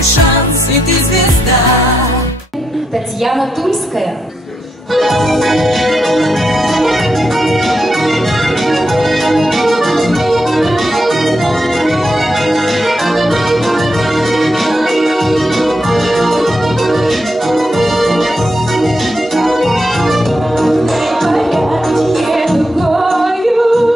твой шанс, и ты звезда. Татьяна Тульская.